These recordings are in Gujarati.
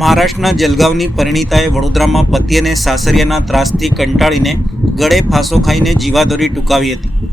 મહારાષ્ટ્રના જલગાંવની પરિણીતાએ વડોદરામાં પતિ અને સાસરિયાના ત્રાસથી કંટાળીને ગળે ફાંસો ખાઈને જીવાદોરી ટૂંકાવી હતી.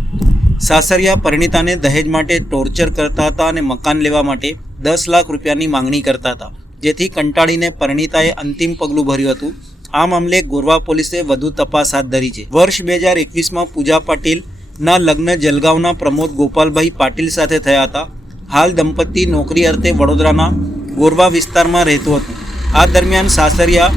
સાસરિયા પરિણીતાને દહેજ માટે ટોર્ચર કરતા હતા અને મકાન લેવા માટે દસ લાખ રૂપિયાની માંગણી કરતા હતા, જેથી કંટાળીને પરિણીતાએ અંતિમ પગલું ભર્યું હતું. આ મામલે ગોરવા પોલીસે વધુ તપાસ હાથ ધરી છે. વર્ષ બે હજાર એકવીસમાં પૂજા પાટીલના લગ્ન જલગાંવના પ્રમોદ ગોપાલભાઈ પાટીલ સાથે થયા હતા. હાલ દંપતી નોકરી અર્થે વડોદરાના ગોરવા વિસ્તારમાં રહેતું હતું. આ દરમિયાન સાસરિયા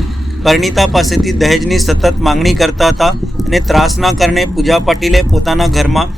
પરિણીતા પાસેથી દહેજની સતત માંગણી કરતા હતા અને ત્રાસના કારણે પૂજા પાટીલે પોતાના ઘરમાં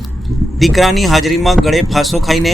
દીકરાની હાજરીમાં ગળે ફાંસો ખાઈને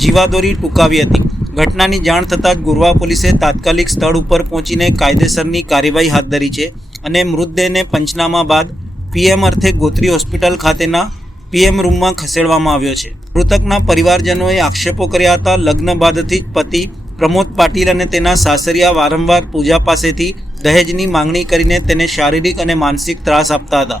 જીવાદોરી ટૂંકાવી હતી. ઘટનાની જાણ થતાં જ ગુરવા પોલીસે તાત્કાલિક સ્થળ ઉપર પહોંચીને કાયદેસરની કાર્યવાહી હાથ ધરી છે અને મૃતદેહને પંચનામા બાદ પીએમ અર્થે ગોત્રી હોસ્પિટલ ખાતેના પીએમ રૂમમાં ખસેડવામાં આવ્યો છે. મૃતકના પરિવારજનોએ આક્ષેપો કર્યા હતા. લગ્ન બાદથી જ પતિ પ્રમોદ પાટીલ અને તેના સાસરિયા વારંવાર પૂજા પાસેથી દહેજની માંગણી કરીને તેને શારીરિક અને માનસિક ત્રાસ આપતા હતા,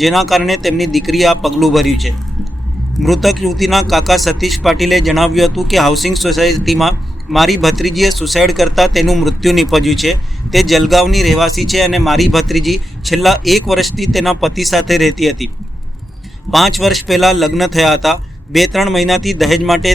જેના કારણે તેમની દીકરીએ આ પગલું ભર્યું છે. મૃતક યુવતીના કાકા સતીશ પાટીલે જણાવ્યું હતું કે, હાઉસિંગ સોસાયટીમાં મારી ભત્રીજીએ સુસાઇડ કરતાં તેનું મૃત્યુ નીપજ્યું છે. તે જલગાંવની રહેવાસી છે અને મારી ભત્રીજી છેલ્લા એક વર્ષથી તેના પતિ સાથે રહેતી હતી. પાંચ વર્ષ પહેલાં લગ્ન થયા હતા. બે ત્રણ મહિનાથી દહેજ માટે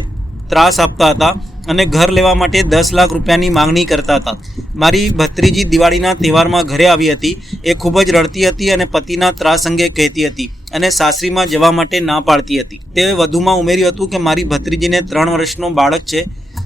ત્રાસ આપતા હતા. અને ઘર લેવા માટે દસ લાખ રૂપિયાની માંગણી કરતા હતા. મારી ભત્રીજી દિવાળીના તહેવારમાં ઘરે આવી હતી. એ ખૂબ જ રડતી હતી અને પતિના ત્રાસ અંગે કહેતી હતી અને સાસરીમાં જવા માટે ના પાડતી હતી. તે વધુમાં ઉમેર્યું હતું કે મારી ભત્રીજીને ત્રણ વર્ષનો બાળક છે.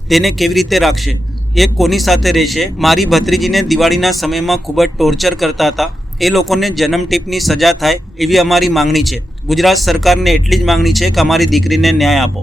તેને કેવી રીતે રાખશે? એ કોની સાથે રહેશે? મારી ભત્રીજીને દિવાળીના સમયમાં ખૂબ જ ટોર્ચર કરતા હતા. એ લોકોને જન્મ ટીપની સજા થાય એવી અમારી માંગણી છે. ગુજરાત સરકારને એટલી જ માંગણી છે કે અમારી દીકરીને ન્યાય આપો.